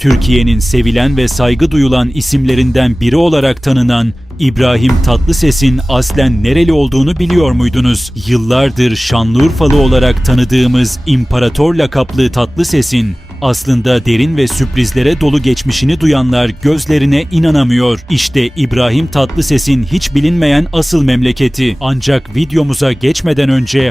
Türkiye'nin sevilen ve saygı duyulan isimlerinden biri olarak tanınan İbrahim Tatlıses'in aslen nereli olduğunu biliyor muydunuz? Yıllardır Şanlıurfalı olarak tanıdığımız İmparator lakaplı Tatlıses'in aslında derin ve sürprizlere dolu geçmişini duyanlar gözlerine inanamıyor. İşte İbrahim Tatlıses'in hiç bilinmeyen asıl memleketi. Ancak videomuza geçmeden önce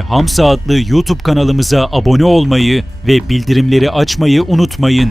Hamsa adlı YouTube kanalımıza abone olmayı ve bildirimleri açmayı unutmayın.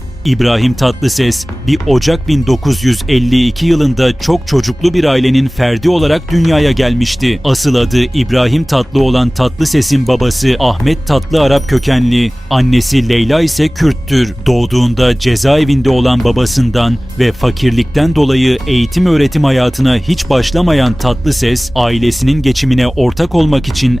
İbrahim Tatlıses, bir Ocak 1952 yılında çok çocuklu bir ailenin ferdi olarak dünyaya gelmişti. Asıl adı İbrahim Tatlı olan Tatlıses'in babası Ahmet Tatlı Arap kökenli, annesi Leyla ise Kürttür. Doğduğunda cezaevinde olan babasından ve fakirlikten dolayı eğitim öğretim hayatına hiç başlamayan Tatlıses, ailesinin geçimine ortak olmak için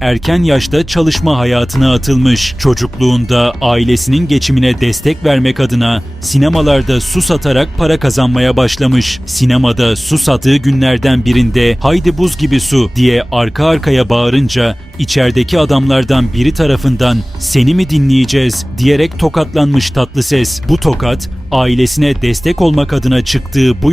erken yaşta çalışma hayatına atılmış. Çocukluğunda ailesinin geçimine destek vermek adına sinemalarda su satarak para kazanmaya başlamış. Sinemada su sattığı günlerden birinde haydi buz gibi su diye arka arkaya bağırınca içerideki adamlardan biri tarafından seni mi dinleyeceğiz diyerek tokatlanmış tatlı ses. Bu tokat ailesine destek olmak adına çıktığı bu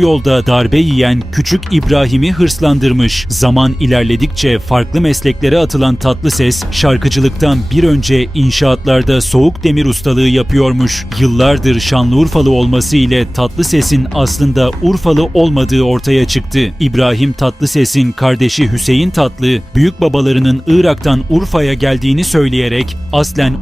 yolda darbe yiyen küçük İbrahim'i hırslandırmış. Zaman ilerledikçe farklı mesleklere atılan tatlı ses şarkıcılıktan bir önce inşaatlarda soğuk demir ustalığı yapıyormuş. Yıllardır Şanlıurfalı olması ile tatlı sesin aslında Urfalı olmadığı ortaya çıktı. İbrahim Tatlıses'in kardeşi Hüseyin Tatlı, büyük babalarının Irak'tan Urfa'ya geldiğini söyleyerek aslen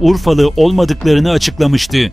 Urfalı olmadıklarını açıklamıştı.